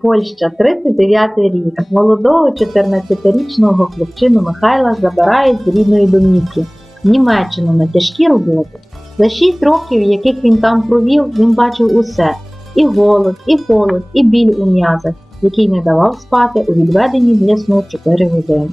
Польща, 39 рік. Молодого 14-річного хлопчину Михайла забирають з рідної домівки в Німеччину на тяжкі роботи. За 6 років, яких він там провів, він бачив усе: і голод, і холод, і біль у м'язах, який не давав спати у відведенні для сну 4 години.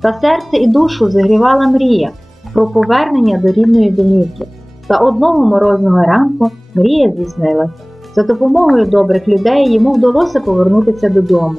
Та серце і душу зігрівала мрія про повернення до рідної домівки. Та одного морозного ранку мрія здійснилася. За допомогою добрих людей йому вдалося повернутися додому.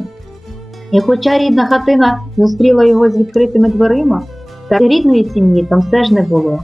І хоча рідна хатина зустріла його з відкритими дверима, та рідної сім'ї там все ж не було.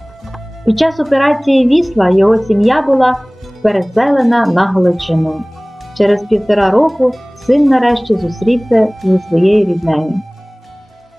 Під час операції Вісла його сім'я була переселена на Галичину. Через півтора року син нарешті зустрівся зі своєю ріднею.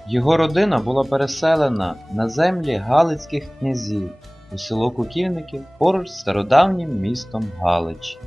Його родина була переселена на землі Галицьких князів у село Кукільників поруч з стародавнім містом Галич.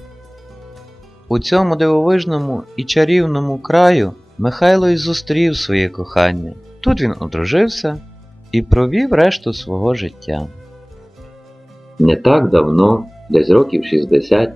У цьому дивовижному і чарівному краю Михайло й зустрів своє кохання. Тут він одружився і провів решту свого життя. Не так давно, десь років 60,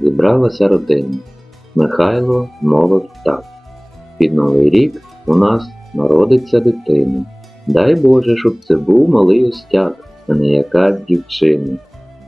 зібралася родина. Михайло мовив так. Під Новий рік у нас народиться дитина. Дай Боже, щоб це був малий остяк, а не якась дівчина.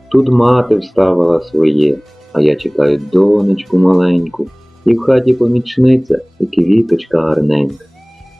Тут мати вставила своє, а я чекаю донечку маленьку, і в хаті помічниця, і квіточка гарненька.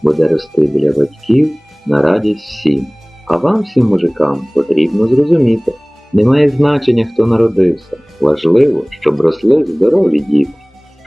Буде рости біля батьків на радість всім. А вам, всім мужикам, потрібно зрозуміти, немає значення, хто народився. Важливо, щоб росли здорові діти.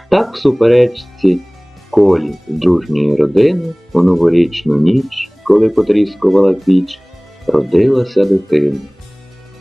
Так в суперечці колі дружньої родини у новорічну ніч, коли потріскувала піч, родилася дитина.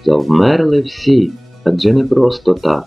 Завмерли всі, адже не просто так.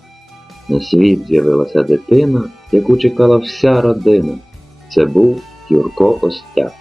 На світ з'явилася дитина, яку чекала вся родина. Це був Юрко Остяк.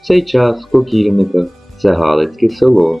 В цей час в Кокільниках це Галицьке село.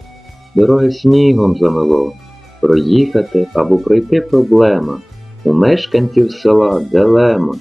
Дороги снігом замело. Проїхати або пройти проблема. У мешканців села дилема.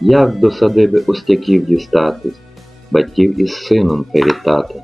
Як до садиби Остяків дістатись, батьків із сином привітати.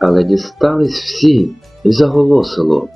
Але дістались всі і загуло село,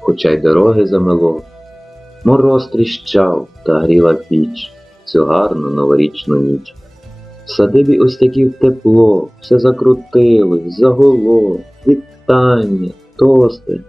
хоча й дороги замело. Мороз тріщав та гріла піч цю гарну новорічну ніч. В садибі Остяків тепло, все закрутилось, загуло, вітання, тости.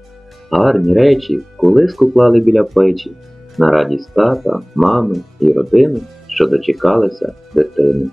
Гарні речі колиску клали біля печі на радість тата, мами і родини, що дочекалися дитини.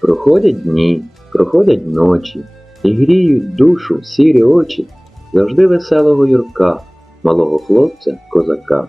Проходять дні, проходять ночі, і гріють душу сірі очі завжди веселого Юрка, малого хлопця козака.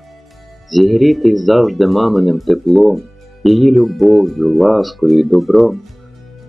Зігрітий завжди маминим теплом, її любов'ю, ласкою і добром.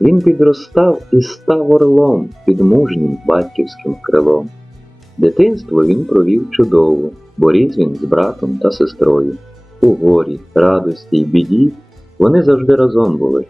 Він підростав і став орлом під мужнім батьківським крилом. Дитинство він провів чудово, бо ріс він з братом та сестрою. У горі, радості й біді вони завжди разом були.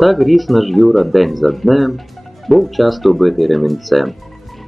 Так ріс наш Юра день за днем, був часто битий ремінцем.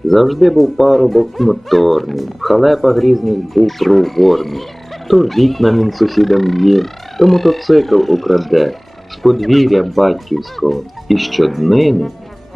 Завжди був парубок моторний, в халепах різних був проворний. То вікна він сусідам є, то мотоцикл украде з подвір'я батьківського. І щоднини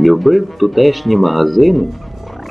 любив тутешні магазини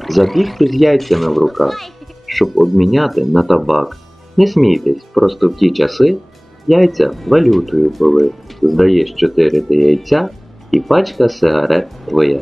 забігти з яйцями в руках, щоб обміняти на табак. Не смійтесь, просто в ті часи яйця валютою були. Здаєш чотири ти яйця і пачка сигарет твоя.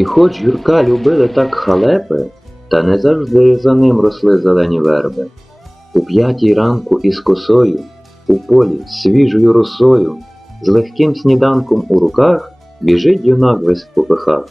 І хоч Юрка любили так халепи, та не завжди за ним росли зелені верби. У п'ятій ранку із косою, у полі свіжою росою, з легким сніданком у руках біжить юнак весь попихах.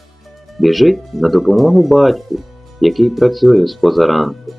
Біжить на допомогу батьку, який працює з позаранку.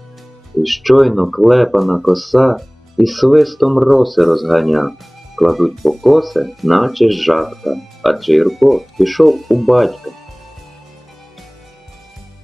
І щойно клепана коса і свистом роси розганя, кладуть покоси, наче жатка, адже Юрко пішов у батька.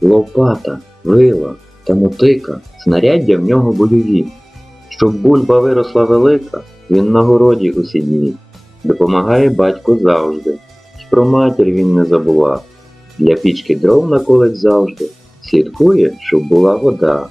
Лопата, вила та мотика, знаряддя в нього бойові. Щоб бульба виросла велика, він на городі усі дні. Допомагає батько завжди, й про матір він не забував. Для пічки дров наколить завжди, слідкує, щоб була вода.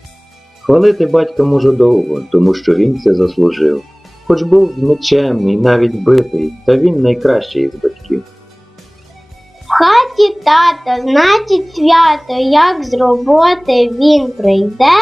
Хвалити батька можу довго, тому що він це заслужив. Хоч був нечемний, навіть битий, та він найкращий із батьків. Хаті тата, значить свято, як з роботи він прийде,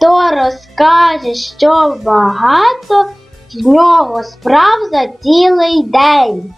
то розкаже, що багато з нього справ за цілий день.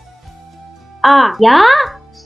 А я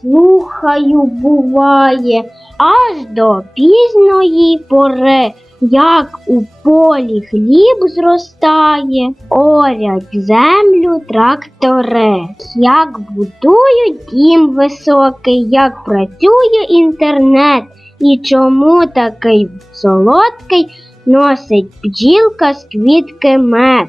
слухаю, буває, аж до пізної пори, як у полі хліб зростає, орять землю трактори, як будують дім високий, як працює інтернет, і чому такий солодкий носить бджілка з квітки мед.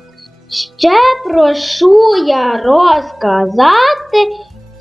Ще прошу я розказати,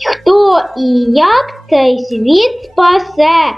хто і як цей світ спасе.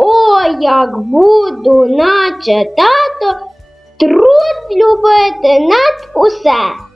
О, як буду, наче тато, труд любити над усе.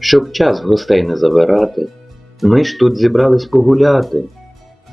Щоб час гостей не забирати, ми ж тут зібрались погуляти.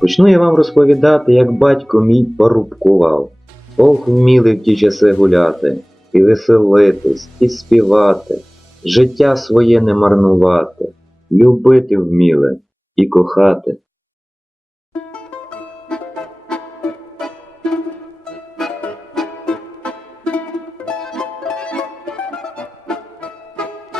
Почну я вам розповідати, як батько мій порубкував. Ох, вміли в ті часи гуляти, і веселитись, і співати, життя своє не марнувати, любити вміли і кохати.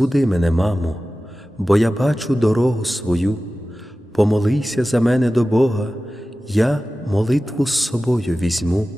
Збуди мене, мамо, бо я бачу дорогу свою. Помолися за мене до Бога, я молитву з собою візьму.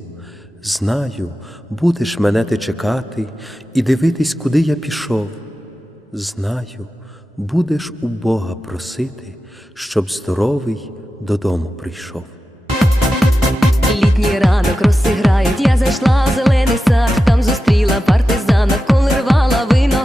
Знаю, будеш мене ти чекати і дивитись, куди я пішов. Знаю, будеш у Бога просити, щоб здоровий додому прийшов. Літній ранок розсиграють, я зайшла в зелений сад, там зустріла партизана, коли рвала виноград.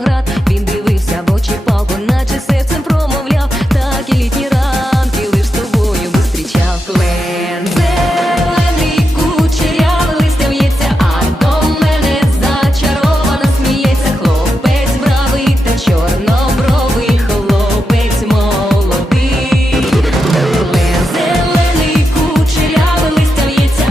Очі палку, наче серцем промовляв, так і літні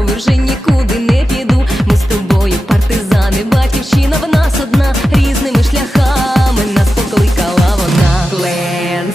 чорнобровий, вже нікуди не піду. Ми з тобою, партизани, батьківщина в нас одна, різними шляхами нас покликала вона. Клен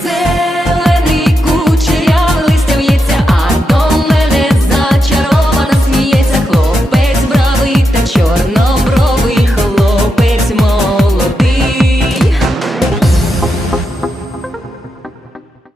кучерявий листя в'ється, а до мене зачарована сміється. Хлопець бравий та чорнобровий, хлопець молодий.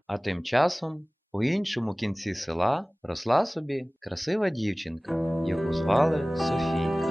А тим часом У іншому кінці села росла собі красива дівчинка, яку звали Софійка.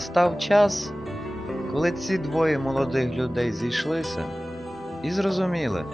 Настав час, коли ці двоє молодих людей зійшлися і зрозуміли,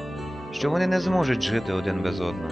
що вони не зможуть жити один без одного.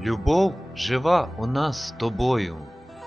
Любов жива у нас з тобою,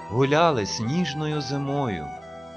гуляли сніжною зимою,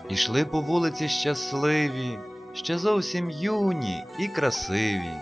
ішли по вулиці щасливі, ще зовсім юні і красиві.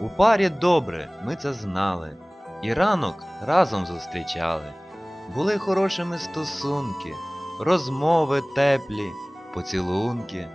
У парі добре ми це знали, і ранок разом зустрічали. Були хорошими стосунки, розмови теплі, поцілунки,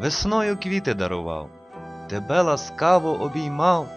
весною квіти дарував, тебе ласкаво обіймав,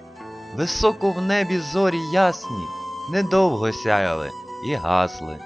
високо в небі зорі ясні, недовго сяяли і гасли,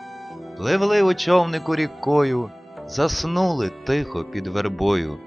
пливли у човнику рікою, заснули тихо під вербою,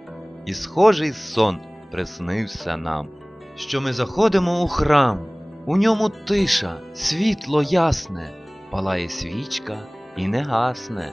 і схожий сон приснився нам, що ми заходимо у храм, у ньому тиша, світло ясне палає свічка і не гасне.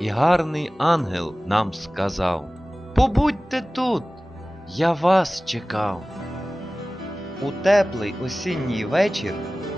І гарний ангел нам сказав Побудьте тут, я вас чекав. У теплий осінній вечір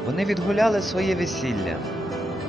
вони відгуляли своє весілля.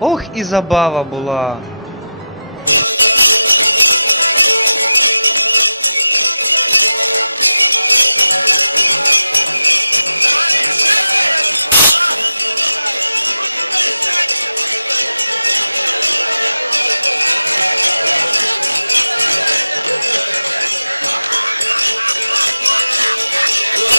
Ох, і забава була!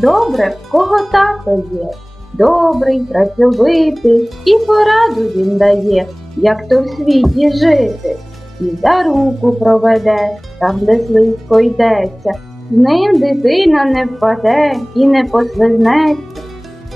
Добре, в кого тато є. Добрий, працьовитий, і пораду він дає, як то в світі жити. І за руку проведе, там, де слизько йдеться. З ним дитина не впаде і не послизнеться.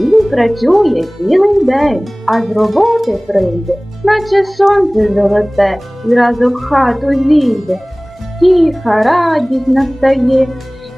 Він працює цілий день, а з роботи прийде, наче сонце золоте, зразу в хату зійде. Тиха радість настає,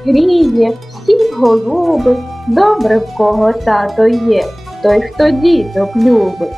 гріє, всіх голубить, добре в кого тато є, той, хто діток любить.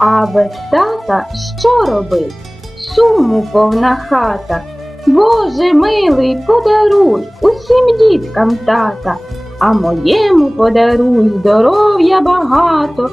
А без тата що робить? Суму повна хата. Боже милий, подаруй усім діткам тата, а моєму подаруй здоров'я багато,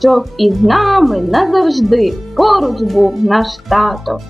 щоб із нами назавжди поруч був наш тато.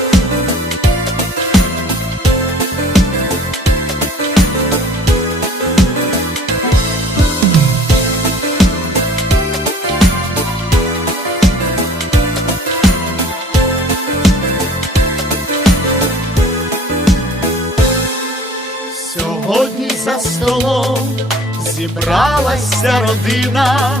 Зібралася родина,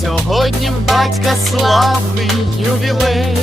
сьогодні в батька славний ювілей,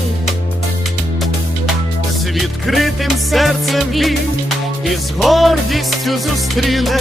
з відкритим серцем він і з гордістю зустріне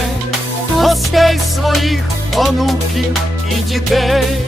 гостей своїх онуків і дітей,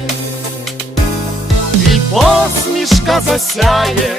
і посмішка засяє,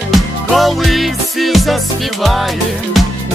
коли всі заспіває.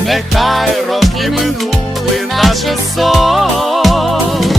Нехай роки минули, наче сон,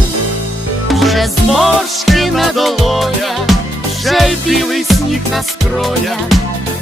вже зморшки на долонях, вже й білий сніг на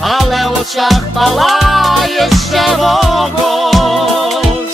але в очах палає ще вогонь.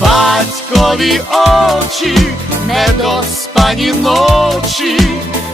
Батькові очі, недоспані ночі,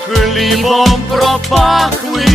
хлібом пропахли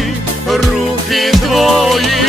руки твої,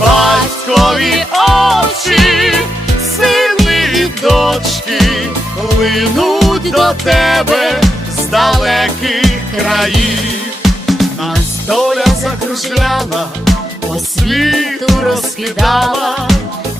батькові очі, сини і дочки, линуть до тебе з далеких країв. Нас доля закружляла, по світу розкидала,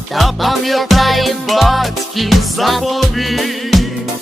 та пам'ятаєм батьків заповіт.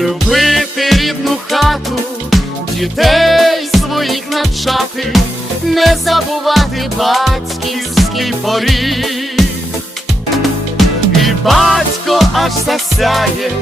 Любити рідну хату, дітей своїх навчати, не забувати батьківський поріг. Аж засяє,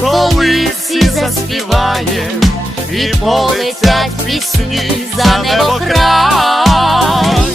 коли всі заспіває, і полетять пісні за небо край.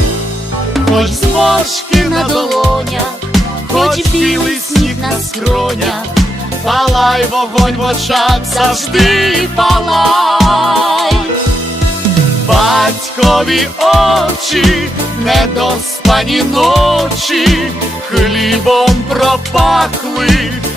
Хоч зморшки на долонях, хоч білий сніг на скронях, палай вогонь в очах, завжди палай. Батькові очі, недоспані ночі, хлібом пропахли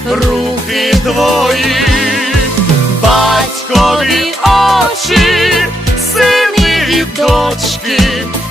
руки твої, батькові очі, сини і дочки,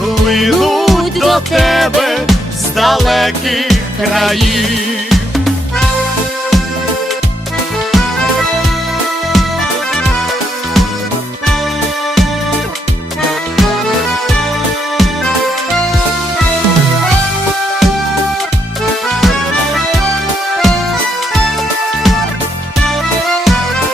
линуть до тебе з далеких країв.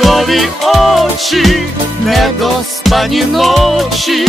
Батькові очі, недоспані ночі,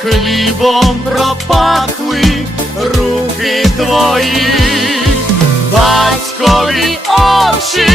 хлібом пропахли руки твої, батькові очі,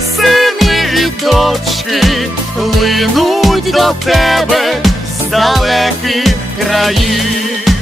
сини і дочки, линуть до тебе з далеких країв.